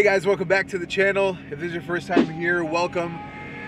Hey guys, welcome back to the channel. If this is your first time here, welcome.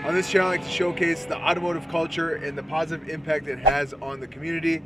On this channel, I like to showcase the automotive culture and the positive impact it has on the community.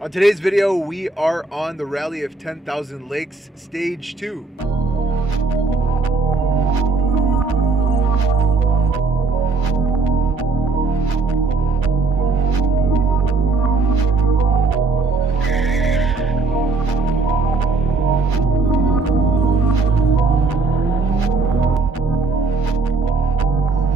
On today's video, we are on the Rally of 10,000 Lakes, Stage 2.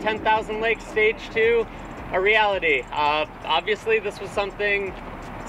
10,000 Lakes Stage 2 a reality. Uh, obviously, this was something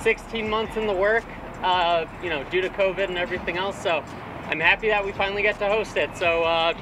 16 months in the work, uh, you know, due to COVID and everything else. So I'm happy that we finally get to host it. So uh,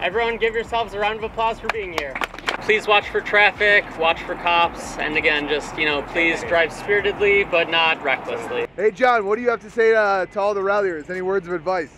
everyone give yourselves a round of applause for being here. Please watch for traffic, watch for cops, and again, just, you know, please drive spiritedly, but not recklessly. Hey, John, what do you have to say to, to all the ralliers? Any words of advice?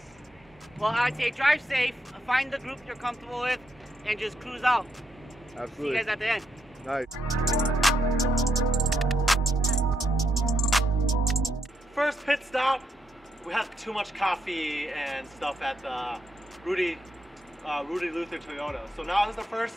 Well, I'd say drive safe, find the group you're comfortable with, and just cruise out. Absolutely. See you guys at the end. Nice. First pit stop, we had too much coffee and stuff at the Rudy, uh, Rudy Luther Toyota. So now is the first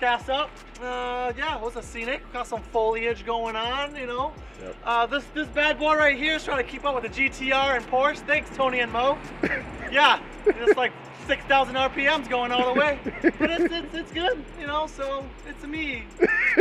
cast up. Uh, yeah, it was a scenic. Got some foliage going on, you know. Yep. Uh, this this bad boy right here is trying to keep up with the GTR and Porsche. Thanks, Tony and Mo. yeah, it's like 6,000 RPMs going all the way. But it's, it's, it's good, you know, so it's me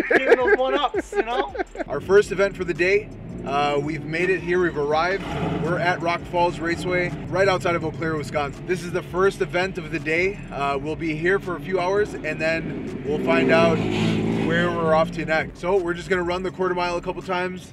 giving those one-ups, you know. Our first event for the day. Uh, we've made it here, we've arrived. We're at Rock Falls Raceway, right outside of Eau Claire, Wisconsin. This is the first event of the day. Uh, we'll be here for a few hours and then we'll find out where we're off to next. So we're just gonna run the quarter mile a couple times.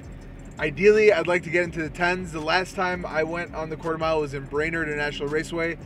Ideally, I'd like to get into the 10s. The last time I went on the quarter mile was in Brainerd International Raceway.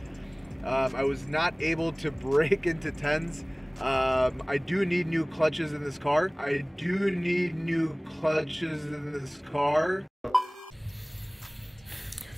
Um, I was not able to break into 10s. Um, I do need new clutches in this car. I do need new clutches in this car.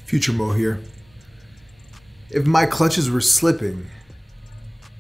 Future Mo here. If my clutches were slipping,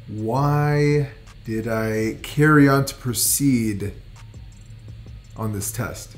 why did I carry on to proceed on this test?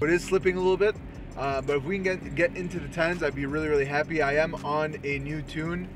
It is slipping a little bit, uh, but if we can get, get into the 10s, I'd be really, really happy. I am on a new tune.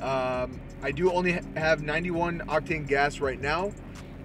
Um, I do only have 91 octane gas right now.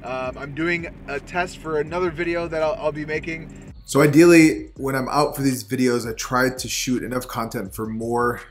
Um, I'm doing a test for another video that I'll, I'll be making. So ideally, when I'm out for these videos, I try to shoot enough content for more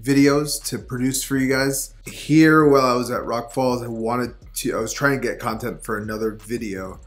videos to produce for you guys. Here, while I was at Rock Falls, I wanted to, I was trying to get content for another video.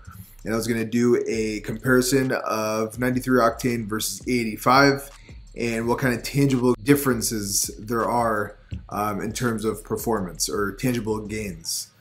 And I was gonna do a comparison of 93 octane versus 85 and what kind of tangible differences there are um, in terms of performance or tangible gains.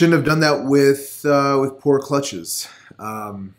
Shouldn't have done that with uh, with poor clutches. Um,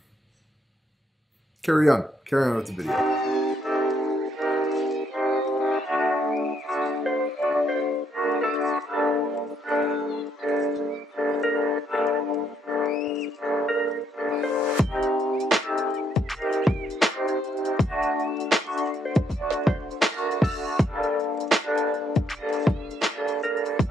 carry on. Carry on with the video.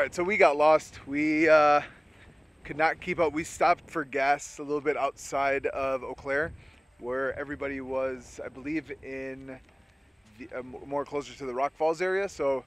Right, so we got lost. We uh, could not keep up. We stopped for gas a little bit outside of Eau Claire, where everybody was, I believe, in the, uh, more closer to the Rock Falls area. So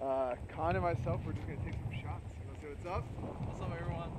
uh, Con and myself, we're just gonna take some shots. See what's up? What's up, everyone?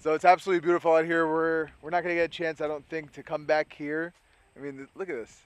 So it's absolutely beautiful out here. We're we're not gonna get a chance, I don't think, to come back here. I mean, look at this.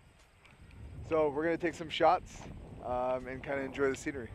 So we're gonna take some shots um, and kind of enjoy the scenery.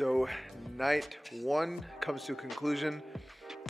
So night one comes to a conclusion.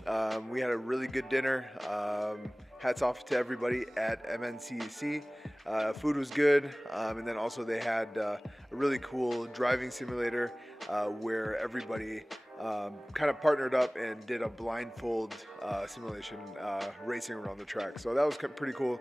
Um, we had a really good dinner. Um, hats off to everybody at MNCEC. Uh, food was good, um, and then also they had uh, a really cool driving simulator uh, where everybody um, kind of partnered up and did a blindfold uh, simulation uh, racing around the track. So that was pretty cool.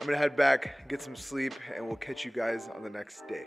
I'm gonna head back, get some sleep, and we'll catch you guys on the next day.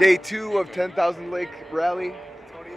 Day two of 10,000 Lake Rally. Tony,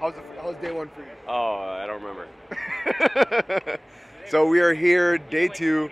how's, the, how's day one for you? Oh, I don't remember. so we are here, day two.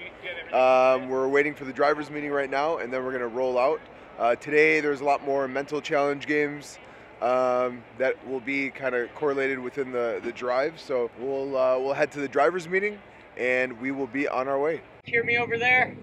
Um, we're waiting for the drivers' meeting right now, and then we're gonna roll out. Uh, today, there's a lot more mental challenge games um, that will be kind of correlated within the, the drive. So we'll uh, we'll head to the drivers' meeting, and we will be on our way. Hear me over there?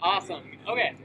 Awesome. Okay.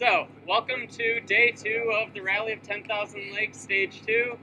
So, welcome to day two of the Rally of 10,000 Lakes, stage two.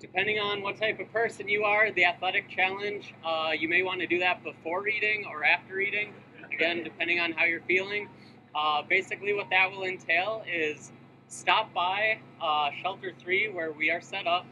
Depending on what type of person you are, the athletic challenge, uh, you may want to do that before eating or after eating. Again, depending on how you're feeling. Uh, basically, what that will entail is stop by uh, shelter three where we are set up.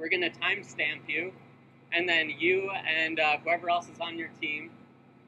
We're going to timestamp you, and then you and uh, whoever else is on your team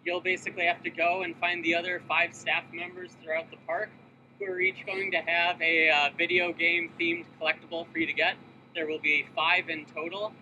you'll basically have to go and find the other five staff members throughout the park who are each going to have a uh, video game themed collectible for you to get. There will be five in total.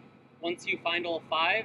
Once you find all five,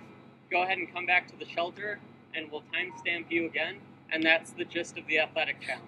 go ahead and come back to the shelter and we'll timestamp you again. And that's the gist of the athletic challenge.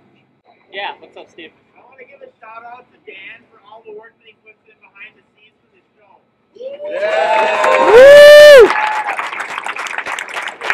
Yeah, what's up, Steve? I want to give a shout out to Dan for all the work that he puts in behind the scenes for this show. Yeah! Woo!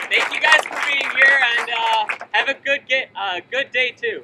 Thank you guys for being here and uh, have a good get, uh, good day too.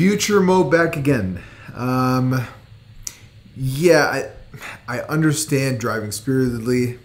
Future Mo back again. Um, yeah, I, I understand driving spiritedly.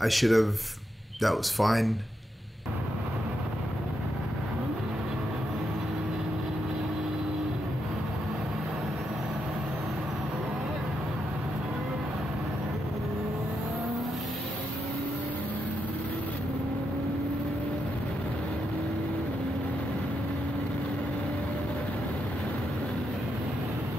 I should have. That was fine.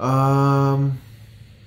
Um,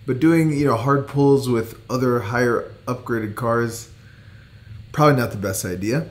but doing you know hard pulls with other higher upgraded cars, probably not the best idea.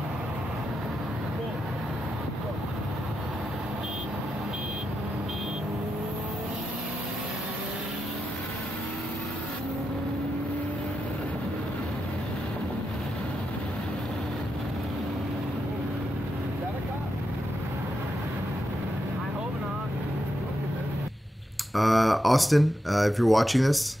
Uh, Austin, uh, if you're watching this,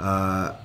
uh,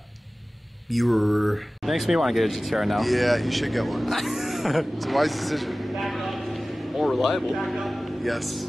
you were. Makes me want to get a GTR now. Yeah, you should get one. it's a wise decision. More reliable. Yes.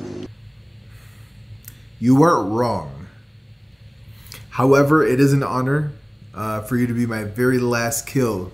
You weren't wrong. However, it is an honor uh, for you to be my very last kill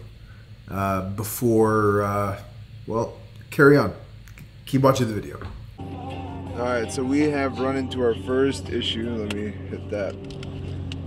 uh, before, uh, well, carry on. Keep watching the video. All right, so we have run into our first issue. Let me hit that.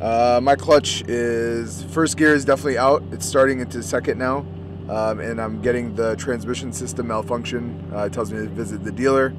Uh, my clutch is first gear is definitely out. It's starting into second now, um, and I'm getting the transmission system malfunction. Uh, it tells me to visit the dealer.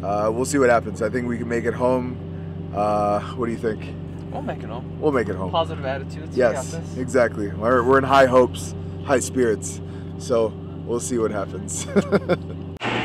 Uh, we'll see what happens. I think we can make it home. Uh, what do you think? We'll make it home. We'll make it home. Positive attitudes. Yes, We got this. exactly. We're, we're in high hopes, high spirits. So we'll see what happens.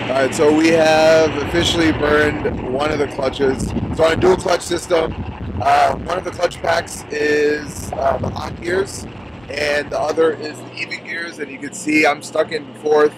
All right, so we have officially burned one of the clutches. So on a dual clutch system, uh, one of the clutch packs is uh, the odd gears, and the other is the even gears. And you can see I'm stuck in fourth,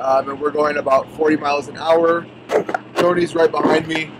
um, and we're going about 40 miles an hour. Tony's right behind me.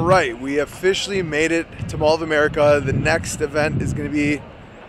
All right, we officially made it to Mall of America. The next event is going to be,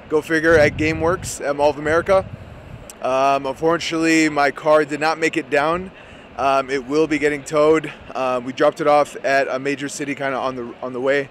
go figure, at GameWorks at Mall of America. Um, unfortunately, my car did not make it down. Um, it will be getting towed. Um, we dropped it off at a major city, kind of on the on the way,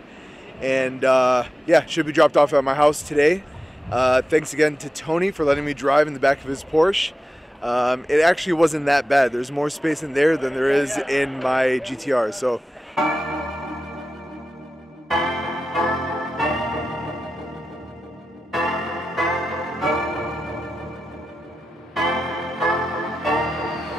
and uh, yeah, should be dropped off at my house today. Uh, thanks again to Tony for letting me drive in the back of his Porsche. Um, it actually wasn't that bad. There's more space in there than there is in my GTR. So